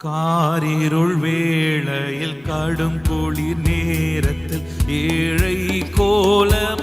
காரிருள் வேளையில் கடும் குளிர் நேரத்தில் ஏழை கோலம்